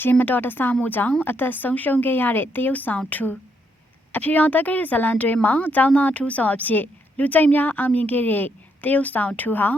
ရင်မတော်တဆမှုကြောင့်အသက်ဆုံးရှုံးခဲ့ရတဲ့တရုတ်ဆောင်ထူးအဖြူရောင်တက္ကရာဇလန်တွဲမှာចောင်းသားထူးစော်အဖြစ်လူကြိုက်များအောင်မြင်ခဲ့တဲ့တရုတ်ဆောင်ထူးဟာ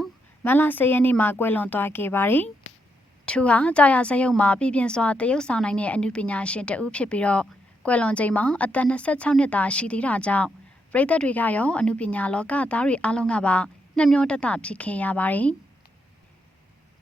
မလ၁၀ရက်နေ့မှာကွယ်လွန်သွားခဲ့ပါတယ်။ထူးဟာကြာရဇယုံမှာပြည်ပြင်းစွာတရုတ်ဆောင်နိုင်တဲ့အမှုပညာရှင်တဦးဖြစ်ပြီးတော့ကွယ်လွန်ချိန်မှာအသက်26နှစ်သာရှိသေးတာကြောင့်ပြည်သက်တွေကရောအမှုပညာလောကသားတွေအားလုံးကပါနှမျောတတဖြစ်ခဲ့ရပါတယ်။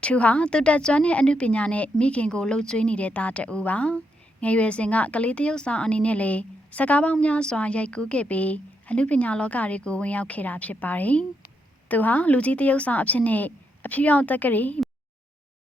ထူဟာသူတက်ကျွမ်းတဲ့အမှုပညာနဲ့မိခင်ကိုလှုပ်ကြွေးနေတဲ့သားတဦးပါ။ငယ်ရွယ်စဉ်ကကလေးတရုတ်ဆောင်အနေနဲ့လေစကားပေါင်းများစွာရိုက်ကူးခဲ့ပြီးအမှုပညာလောကတွေကိုဝင်ရောက်ခဲ့တာဖြစ်ပါတယ်။သူဟာလူကြီးတရုတ်ဆောင်အဖြစ်နဲ့အဖြူရောင်တက်ကလေး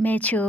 မဲချို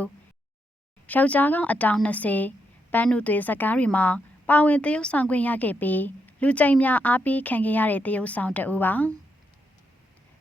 ယောက်ျားကောင်အတောင်20ပန်းနုသွေးစကားတွေမှာပါဝင်တရုတ်ဆောင်ခွင့်ရခဲ့ပြီးလူကြိမ်များအားပေးခံခဲ့ရတဲ့တရုတ်ဆောင်တအူပါ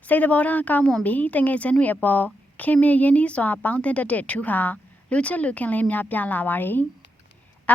စိတ်တဘောထားကောင်းမွန်ပြီးတငယ်ချင်းတွေအပေါ် ခင်မင်ရင်းနှီးစွာပေါင်းတင်တတ်တဲ့ထူးဟာလူချစ်လူခင်လင်းများပြလာပါတယ်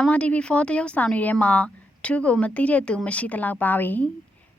MRTV4 တရုတ်ဆောင်တွေထဲမှာထူးကိုမသိတဲ့သူမရှိသလောက်ပါပဲ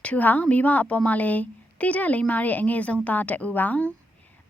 ထူးဟာမိဘအပေါ်မှာလည်းတိတက်လိမ္မာတဲ့အငယ်ဆုံးသားတအူပါ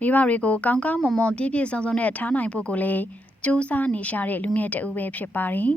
မိဘတွေကိုကောင်းကောင်းမွန်မွန်ပြည့်ပြည့်စုံစုံနဲ့ထားနိုင်ဖို့ကိုလည်းစူးစမ်းနေရှာတဲ့လူငယ်တအူပဲဖြစ်ပါတယ်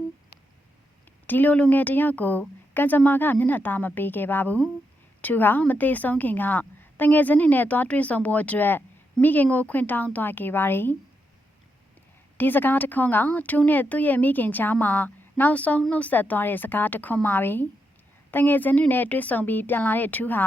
ဒီလိုလူငယ်တယောက်ကိုကံကြမ္မာကမျက်နှာသားမပေးခဲ့ပါဘူး။သူဟာမသေးဆုံးခင်ကတငယ်ချင်းတွေနဲ့သွားတွေ့ဆုံဖို့အတွက် မိခင်ကိုခွင့်တောင်းသွားခဲ့ပါတယ်။ဒီစကားတခွန်းကသူနဲ့သူ့ရဲ့မိခင်ကြားမှာနောက်ဆုံးနှုတ်ဆက်သွားတဲ့စကားတခွန်းပါပဲ။တငယ်ချင်းတွေနဲ့တွေ့ဆုံပြီးပြန်လာတဲ့သူဟာ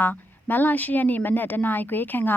မလရှိရက်နေ့မနက်တနာရီခွဲခန့်က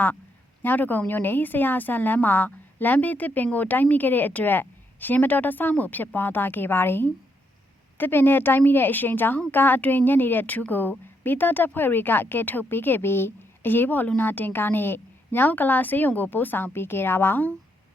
မြောက်တကုံမြို့နယ်ဆရာဆန်လမ်းမှာလမ်းဘေးတစ်ပင်ကိုတိုက်မိခဲ့တဲ့အတွက်ရင်မတော်တဆမှုဖြစ်ပွားသွားခဲ့ပါတယ်။တစ်ပင်နဲ့တိုင်းမိတဲ့အရှိန်ကြောင့်ကားအတွင်ညက်နေတဲ့ထူးကိုမိသားတပ်ဖွဲ့တွေကကဲထုတ်ပေးခဲ့ပြီးအရေးပေါ်လူနာတင်ကားနဲ့ မြောက်ကလာဆေးရုံကိုပို့ဆောင်ပေးခဲ့တာပါ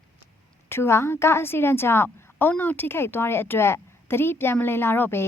။ထူဟာကားအက်ဆီဒန့်ကြောင့်အုံနောက်ထိခိုက်သွားတဲ့အတွက်သတိပြန်မလည်လာတော့ပဲ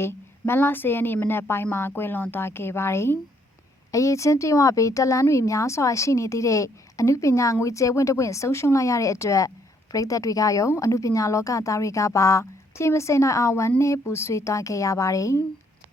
မလဆယ်ရက်နေ့မနက်ပိုင်းမှာကွယ်လွန်သွားခဲ့ပါတယ်။အရေးချင်းပြေဝပြီးတလန်းတွေများစွာရှိနေသေးတဲ့အမှုပညာငွေကြေးဝင်းတဝင်းဆုံးရှုံးလိုက်ရတဲ့အတွက်ပြည်သက်တွေကရောအမှုပညာလောကသားတွေကပါဖြေမစင်နိုင်အောင်ဝမ်းနဲ့ပူဆွေးသွားခဲ့ရပါတယ်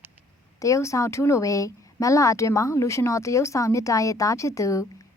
။တရုတ်ဆောင်ထူးလိုပဲမလအတွင်းမှာလူရှင်တော်တရုတ်ဆောင်မြစ်တာရဲ့သားဖြစ်သူ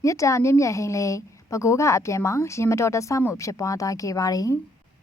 မြစ်တာမြင့်မြတ်ဟင်းလေဘကိုးကအပြင်မှာရင်မတော်တဆမှုဖြစ်ပွားသွားခဲ့ပါတယ်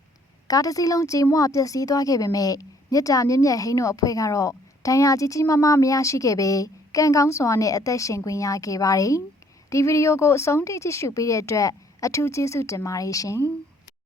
။ကားတစ်စီးလုံးကြေမွပျက်စီးသွားခဲ့ပေမဲ့မြစ်တာမြင့်မြတ်ဟင်းတို့အဖွဲ့ကတော့ဒဏ်ရာကြီးကြီးမားမားမရရှိခဲ့ပေကံကောင်းစွာနဲ့အသက်ရှင်ခွင့်ရခဲ့ပါတယ်။ဒီဗီဒီယိုကိုအဆုံးထိကြည့်ရှုပေးတဲ့အတွက်အထူးကျေးဇူးတင်ပါတယ်ရှင်။